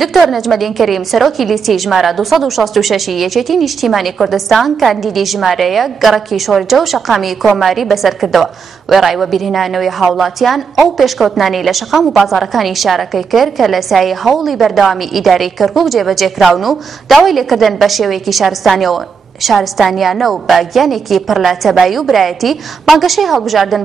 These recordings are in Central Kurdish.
دکتۆر نەجمەدین کەریم، سەرۆکی لیستی ژمارە دوو سەد و شەست و شەش ی یەکێتی نیشتیمانی کوردستان، کاندیدی ژمارە یەک، گەڕەکی شۆرجە و شەقامی کۆماری بەسەر کردەوە. وێڕای وەبیرهێنانەوەی هاوڵاتیان، ئەو پێشکەوتنانەی لە شەقام و بازاڕەکانی شارەکەی کرد کە لە سایەی هەوڵی بەردەوامی ئیدارەی کەرکووک جێبەجێ کراون و داوای لێکردن بە شێوەیەکی شارستانییەوە شارستانیانە و بە گیانێکی پڕ لە تەبایی و برایەتی بانگەشەی هەڵبژاردن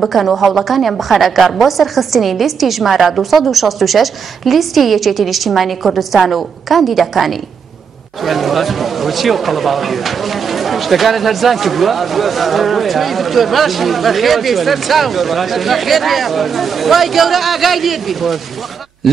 بکەن و هەوڵەکانیان بخەنە گەڕ بۆ سەرخستنی لیستی ژمارە دوو سەد و شەست و شەش لیستی یەکێتی نیشتیمانی کوردستان و کاندیدەکانی.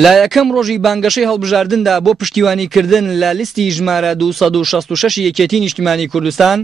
لە یەکەم ڕۆژی بانگەشەی هەڵبژاردندا بۆ پشتیوانیکردن لە لیستی ژمارە دوو سەد و شەست و شەش ی یەکێتی نیشتیمانی کوردستان،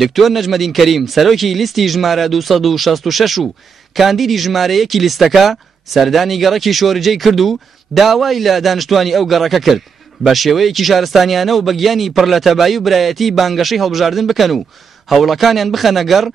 دکتۆر نەجمەدین کەریم، سەرۆکی لیستی ژمارە دوو سەد و شەست و شەش و کاندیدی ژمارە یەک ی لیستەکە، سەردانی گەڕەکی شۆرجەی کرد و داوای لە دانیشتوانی ئەو گەڕەکە کرد بە شێوەیەکی شارستانیانە و بە گیانی پڕ لە تەبایی و برایەتی بانگەشەی هەڵبژاردن بکەن و هەوڵەکانیان بخەنە گەڕ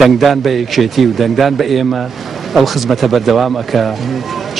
دەنگدان بە یەکێتی و دەنگدان بە ئێمە ئەو خزمەتە بەردەوام ئەکا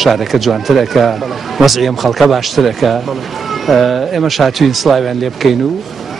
شارەکە جوانتر ئەکا وەزعی ئەم خەڵکە باشتر ئەکا ئێمەش هاتووین سڵاویان لێ بکەین و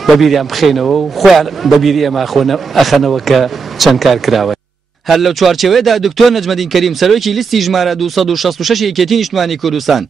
بەبیریان بخەینەوە و خۆیان بەبیری ئێمە ئەخەنەوە کە چەند کار کراوە. هەر لەو چوارچێوەیەدا دکتۆر نەجمەدین کەریم سەرۆکی لیستی ژمارە دوو سەد و شەست و شەش یەکێتی نیشتمانی کوردستان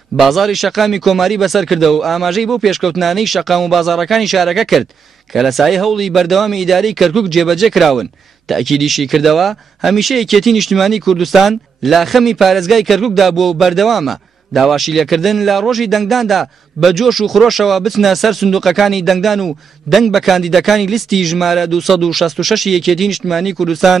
بازاڕی شەقامی کۆماری بەسەر کردەوە و ئاماژەی بەو پێشکەوتنانەی شەقام و بازاڕەکانی شارەکە کرد کە لە سایەی هەوڵی بەردەوامی ئیدارەی کەرکووک جێبەجێ کراون، تەئکیدیشی کردەوە، هەمیشە یەکێتی نیشتیمانی کوردستان لە خەمی پارێزگای کەرکووکدا بووە و بەردەوامە، داواشی لێ کردن لە ڕۆژی دەنگداندا بە جۆش و خرۆشەوە بچنە سەر سندووقەکانی دەنگدان و دەنگ بە کاندیدەکانی لیستی ژمارە دوو سەد و شەست و شەش ی یەکێتی نیشتیمانی کوردستان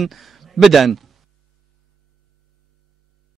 بدەن.